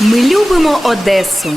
Ми любимо Одесу.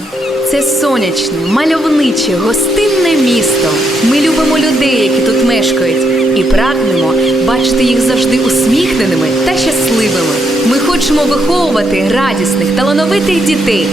Це сонячне, мальовниче, гостинне місто. Ми любимо людей, які тут мешкають, і прагнемо бачити їх завжди усміхненими та щасливими. Ми хочемо виховувати радісних, талановитих дітей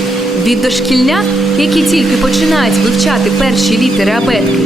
від дошкільнят, які тільки починають вивчати перші літери абетки,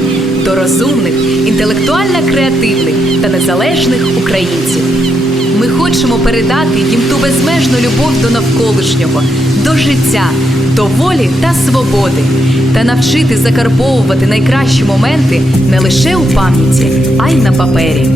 до розумних, інтелектуально креативних та незалежних українців. Ми хочемо передати їм ту безмежну любов до навколишнього, до життя, до волі та свободи, та навчити закарбовувати найкращі моменти не лише у пам'яті, а й на папері.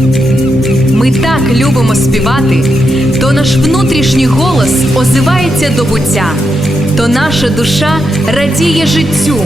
Ми так любимо співати, то наш внутрішній голос озивається до буття, то наша душа радіє життю,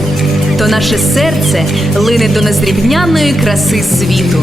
то наше серце лине до незрівнянної краси світу.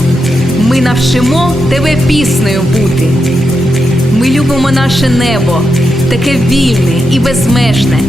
Ми навчимо тебе піснею бути. Ми любимо наше небо, таке вільне і безмежне.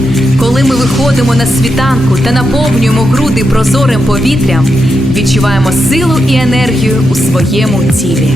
Коли ми виходимо на світанку та наповнюємо груди прозорим повітрям, відчуваємо силу і енергію у своєму тілі.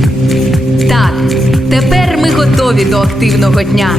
Так, тепер ми готові до активного дня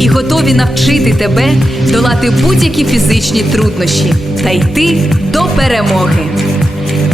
і готові навчити тебе долати будь-які фізичні труднощі та йти до перемоги.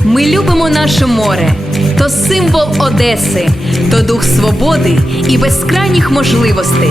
Ми любимо наше море, то символ Одеси, то дух свободи і безкрайніх можливостей.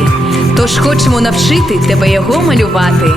Тож хочемо навчити тебе його малювати.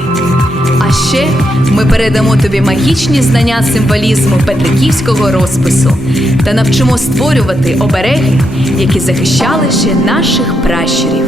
А ще ми передамо тобі магічні знання символізму петриківського розпису та навчимо створювати обереги, які захищали ще наших пращурів.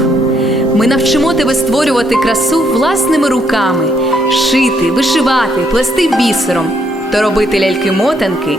Ми навчимо тебе створювати красу власними руками, шити, вишивати, плести бісером та робити ляльки-мотанки,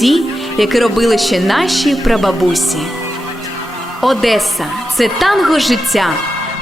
ті, які робили ще наші прабабусі. Одеса це танго життя.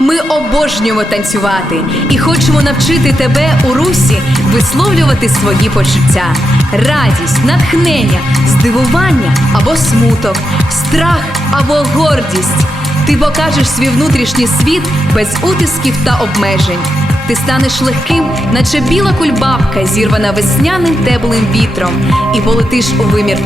Ми обожнюємо танцювати і хочемо навчити тебе у русі висловлювати свої почуття, радість, натхнення, здивування або смуток, страх або гордість. Ти покажеш свій внутрішній світ без утисків та обмежень. Ти станеш легким, наче біла кульбабка, зірвана весняним теплим вітром, і полетиш у вимір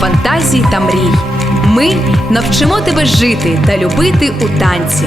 фантазій та мрій. Ми навчимо тебе жити та любити у танці.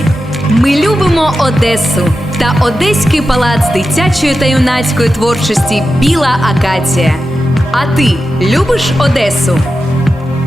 Ми любимо Одесу та Одеський палац дитячої та юнацької творчості Біла Акація. А ти любиш Одесу?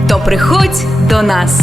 То приходь до нас.